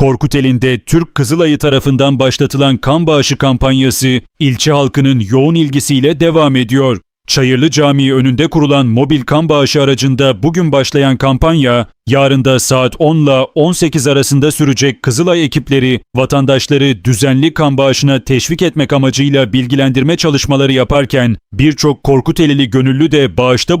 Korkuteli'nde Türk Kızılayı tarafından başlatılan kan bağışı kampanyası ilçe halkının yoğun ilgisiyle devam ediyor. Çayırlı Camii önünde kurulan mobil kan bağışı aracında bugün başlayan kampanya, yarın da saat 10 ile 18 arasında sürecek Kızılay ekipleri vatandaşları düzenli kan bağışına teşvik etmek amacıyla bilgilendirme çalışmaları yaparken birçok Korkutelili gönüllü de bağışta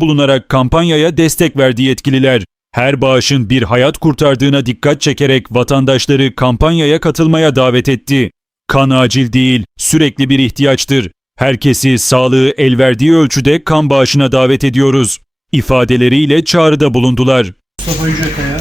bulunarak kampanyaya destek verdi yetkililer. Her bağışın bir hayat kurtardığına dikkat çekerek vatandaşları kampanyaya katılmaya davet etti. Kan acil değil, sürekli bir ihtiyaçtır. Herkesi sağlığı el verdiği ölçüde kan bağışına davet ediyoruz. ifadeleriyle çağrıda bulundular. Mustafa Yücekaya.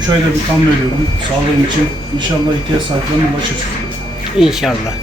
3 ayda bir kan veriyorum sağlığım için. İnşallah ihtiyaç sahiplerine ulaşır. İnşallah.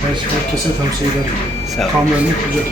Her- Herkese tavsiye ederim. Sağ ol. Kan vermek güzel.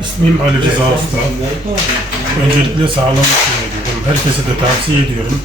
İsmim Ali Rıza Usta. Öncelikle sağlamak için ediyorum. Herkese de tavsiye ediyorum.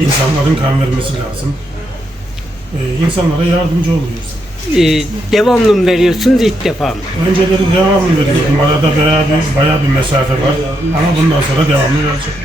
İnsanların kan vermesi lazım. Ee, insanlara yardımcı oluyoruz. Ee, devamlı mı veriyorsunuz ilk defa mı? Önceleri devamlı veriyordum. Arada bayağı bir, bayağı bir mesafe var. Ama bundan sonra devamlı vereceğim.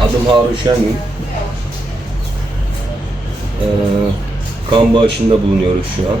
Adım Harun Şengün. Ee, kan bağışında bulunuyoruz şu an.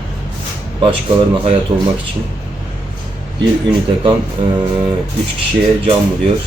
Başkalarına hayat olmak için. Bir ünite kan 3 kişiye can buluyor.